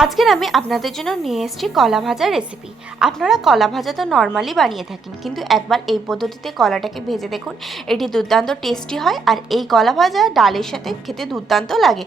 আজকের আমি আপনাদের জন্য নিয়ে এসেছি কলা ভাজার রেসিপি আপনারা কলা ভাজা তো নর্মালি বানিয়ে থাকেন, কিন্তু একবার এই পদ্ধতিতে কলাটাকে ভেজে দেখুন, এটি দুর্দান্ত টেস্টি হয় আর এই কলা ভাজা ডালের সাথে খেতে দুর্দান্ত লাগে।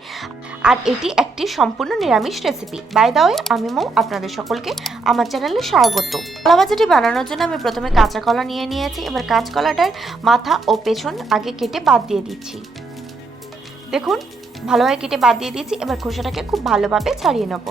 আর এটি একটি সম্পূর্ণ নিরামিষ রেসিপি বাই দা ওয়ে আমি মৌ, আপনাদের সকলকে আমার চ্যানেলে স্বাগত। কলা ভাজাটি বানানোর জন্য আমি প্রথমে কাঁচা কলা নিয়ে নিয়েছি, এবার কাঁচকলাটার মাথা ও পেছন আগে কেটে বাদ দিয়ে দিচ্ছি। দেখুন ভালোভাবে কেটে বাদ দিয়ে দিয়েছি, এবার খোসাটাকে খুব ভালোভাবে ছাড়িয়ে নেব।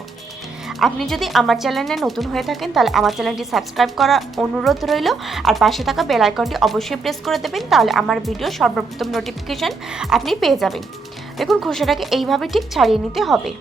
আপনি যদি আমার চ্যানেলে নতুন হয়ে থাকেন, তাহলে আমার চ্যানেলটি সাবস্ক্রাইব করার অনুরোধ রইল। আর পাশে থাকা বেল আইকনটি অবশ্যই প্রেস করে দেবেন, তাহলে আমার ভিডিও সর্বপ্রথম নোটিফিকেশান আপনি পেয়ে যাবেন। দেখুন, খোসাটাকে এইভাবে ঠিক ছাড়িয়ে নিতে হবে।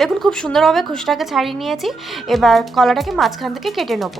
দেখুন, খুব সুন্দরভাবে খোসাটাকে ছাড়িয়ে নিয়েছি। এবার কলাটাকে মাঝখান থেকে কেটে নেব।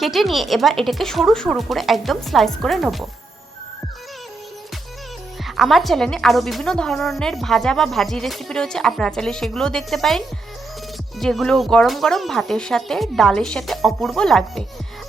কেটে নিয়ে এবার এটাকে সরু সরু করে একদম স্লাইস করে নেব। আমার চ্যানেলে আরও বিভিন্ন ধরনের ভাজা বা ভাজি রেসিপি রয়েছে, আপনারা চাইলে সেগুলোও দেখতে পারেন, যেগুলো গরম গরম ভাতের সাথে, ডালের সাথে অপূর্ব লাগবে।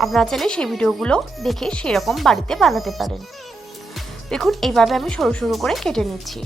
আপনারা চাইলে সেই ভিডিওগুলো দেখে সেরকম বাড়িতে বানাতে পারেন। দেখুন, এইভাবে আমি সরু সরু করে কেটে নিচ্ছি।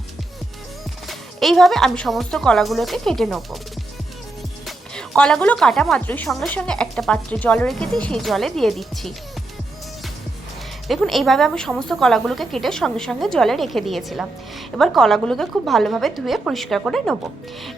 এইভাবে আমি সমস্ত কলাগুলোকে কেটে নেব। কলাগুলো কাটা মাত্রই সঙ্গে সঙ্গে একটা পাত্রে জল রেখেছি সেই জলে দিয়ে দিচ্ছি। দেখুন, এইভাবে আমি সমস্ত কলাগুলোকে কেটে সঙ্গে সঙ্গে জলে রেখে দিয়েছিলাম। এবার কলাগুলোকে খুব ভালোভাবে ধুয়ে পরিষ্কার করে নেব।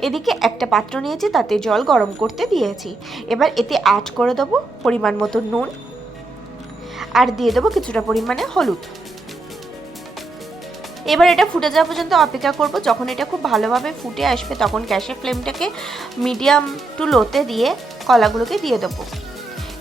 এদিকে একটা পাত্র নিয়েছি, তাতে জল গরম করতে দিয়েছি। এবার এতে আট করে দেবো পরিমাণ মতো নুন আর দিয়ে দেবো কিছুটা পরিমাণে হলুদ। এবার এটা ফুটে যাওয়া পর্যন্ত অপেক্ষা করব। যখন এটা খুব ভালোভাবে ফুটে আসবে, তখন গ্যাসের ফ্লেমটাকে মিডিয়াম টু লোতে দিয়ে কলাগুলোকে দিয়ে দেবো।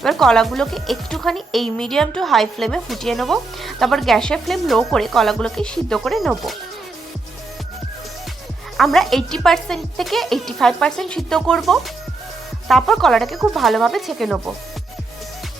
এবার কলাগুলোকে একটুখানি এই মিডিয়াম টু হাই ফ্লেমে ফুটিয়ে নেব। তারপর গ্যাসের ফ্লেম লো করে কলাগুলোকে সিদ্ধ করে নেব। আমরা এইটটি পার্সেন্ট থেকে এইটটি ফাইভ পার্সেন্ট সিদ্ধ করব। তারপর কলাটাকে খুব ভালোভাবে ছেঁকে নেব।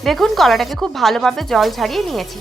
দেখুন, কলাটাকে খুব ভালোভাবে জল ছাড়িয়ে নিয়েছি।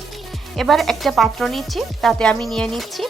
এবার একটা পাত্র নিচ্ছি, তাতে আমি নিয়ে নিচ্ছি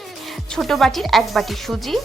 ছোট বাটির এক বাটি সুজি,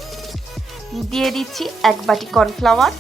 দিয়ে দিচ্ছি এক বাটি কর্নফ্লাওয়ার,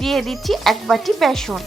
দিয়ে দিচ্ছি এক বাটি বেসন।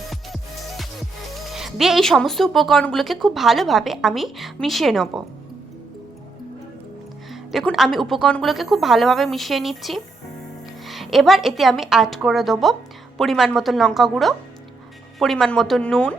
দিয়ে এই সমস্ত উপকরণগুলোকে খুব ভালোভাবে আমি মিশিয়ে নেব। দেখুন, আমি উপকরণগুলোকে খুব ভালোভাবে মিশিয়ে নিচ্ছি। এবার এতে আমি অ্যাড করে দেবো পরিমাণ মতো লঙ্কা গুঁড়ো, পরিমাণ মতো নুন।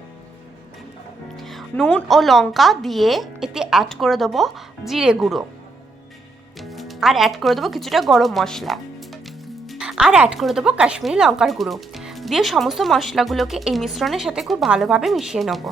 নুন ও লঙ্কা দিয়ে এতে অ্যাড করে দেবো জিরে গুঁড়ো। আর অ্যাড করে দেবো কিছুটা গরম মশলা। আর অ্যাড করে দেবো কাশ্মীরি লঙ্কার গুঁড়ো। দিয়ে সমস্ত মশলাগুলোকে এই মিশ্রণের সাথে খুব ভালোভাবে মিশিয়ে নেব।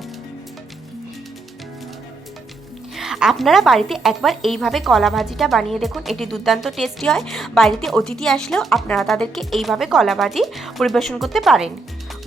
আপনারা বাড়িতে একবার এইভাবে কলা ভাজিটা বানিয়ে দেখুন, এটি দুর্দান্ত টেস্টি হয়। বাড়িতে অতিথি আসলেও আপনারা তাদেরকে এইভাবে কলা ভাজি পরিবেশন করতে পারেন।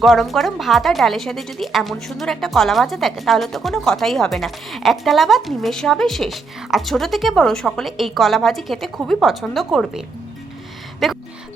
গরম গরম ভাত আর ডালের সাথে যদি এমন সুন্দর একটা কলা ভাজা থাকে, তাহলে তো কোনো কথাই হবে না। একতলা ভাত নিমেষে হবে শেষ। আর ছোট থেকে বড় সকলে এই কলা ভাজি খেতে খুবই পছন্দ করবে।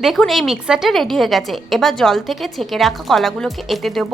দেখুন, এই মিক্সারটা রেডি হয়ে গেছে। এবার জল থেকে ছেঁকে রাখা কলাগুলোকে এতে দেব।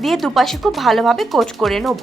দিয়ে দুপাশে খুব ভালোভাবে কোট করে নেব।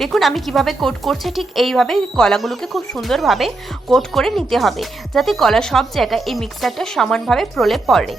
দেখুন, আমি কীভাবে কোট করছি, ঠিক এইভাবে কলাগুলোকে খুব সুন্দরভাবে কোট করে নিতে হবে, যাতে কলা সব জায়গায় এই মিক্সারটা সমানভাবে প্রলেপ পড়ে।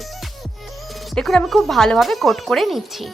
দেখুন, আমি খুব ভালোভাবে কোট করে নিচ্ছি।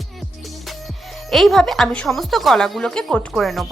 এইভাবে আমি সমস্ত কলাগুলোকে কোট করে নেব।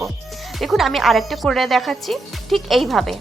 দেখুন, আমি আরেকটা করে দেখাচ্ছি, ঠিক এইভাবে।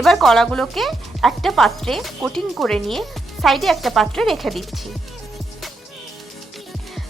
এবার কলাগুলোকে একটা পাত্রে কোটিং করে নিয়ে সাইডে একটা পাত্রে রেখে দিচ্ছি।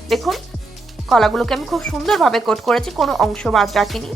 দেখুন, কলাগুলোকে আমি খুব সুন্দরভাবে কোট করেছি, কোনো অংশ বাদ রাখিনি।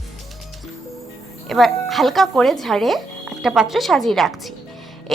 এবার হালকা করে ঝাড়ে একটা পাত্রে সাজিয়ে রাখছি।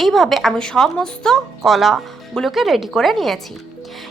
এইভাবে আমি সমস্ত কলাগুলোকে রেডি করে নিয়েছি।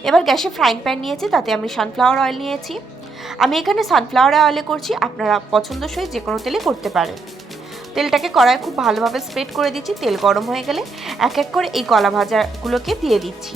এবার গ্যাসে ফ্রাইং প্যান নিয়েছি, তাতে আমি সানফ্লাওয়ার অয়েল নিয়েছি। আমি এখানে সানফ্লাওয়ার অয়েলে করছি, আপনারা পছন্দসই যে কোনো তেলে করতে পারেন। তেলটাকে কড়ায় খুব ভালোভাবে স্প্রেড করে দিচ্ছি, তেল গরম হয়ে গেলে এক এক করে এই কলা ভাজাগুলোকে দিয়ে দিচ্ছি।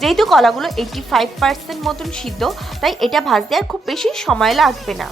যেহেতু কলাগুলো এইটি ফাইভ পার্সেন্ট মতন সিদ্ধ, তাই এটা ভাজতে আর খুব বেশি সময় লাগবে না।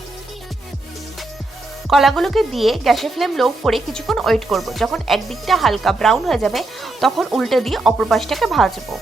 কলাগুলোকে দিয়ে গ্যাসের ফ্লেম লো করে কিছুক্ষণ ওয়েট করব। যখন একদিকটা হালকা ব্রাউন হয়ে যাবে, তখন উল্টে দিয়ে অপর পাশটাকে ভাজবো।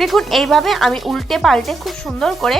দেখুন, এইভাবে আমি উল্টে পাল্টে খুব সুন্দর করে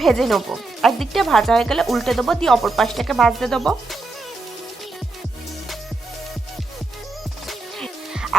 ভেজে নেব। একদিকটা ভাজা হয়ে গেলে উল্টে দেবো, দিয়ে অপর পাশটাকে ভাজতে দেবো।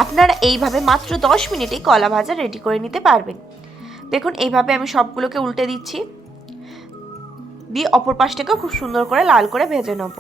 আপনারা এইভাবে মাত্র দশ মিনিটেই কলা ভাজা রেডি করে নিতে পারবেন। দেখুন, এইভাবে আমি সবগুলোকে উল্টে দিচ্ছি। দিয়ে অপর পাশটাকে খুব সুন্দর করে লাল করে ভেজে নেব।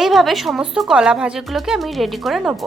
এইভাবে সমস্ত কলা ভাজাগুলোকে আমি রেডি করে নেব।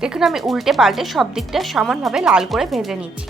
দেখুন, আমি উল্টে পাল্টে সব দিকটা সমানভাবে লাল করে ভেজে নিচ্ছি।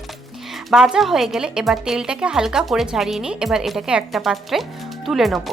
ভাজা হয়ে গেলে এবার তেলটাকে হালকা করে ঝারিয়ে নিয়ে এবার এটাকে একটা পাত্রে তুলে নেব।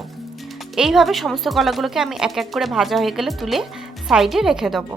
এইভাবে সমস্ত কলাগুলোকে আমি এক এক করে ভাজা হয়ে গেলে তুলে সাইডে রেখে দেবো।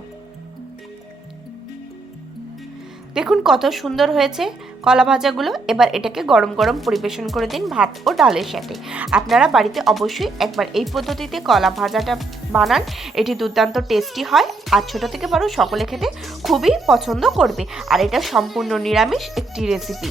দেখুন কত সুন্দর হয়েছে। কলা ভাজাগুলো এবার এটাকে গরম গরম পরিবেশন করে দিন ভাত ও ডালের সাথে। আপনারা বাড়িতে অবশ্যই একবার এই পদ্ধতিতে কলা ভাজাটা বানান। এটি দুর্দান্ত টেস্টি হয় আর ছোটো থেকে বড় সকলে খেতে খুবই পছন্দ করবে। আর এটা সম্পূর্ণ নিরামিষ একটি রেসিপি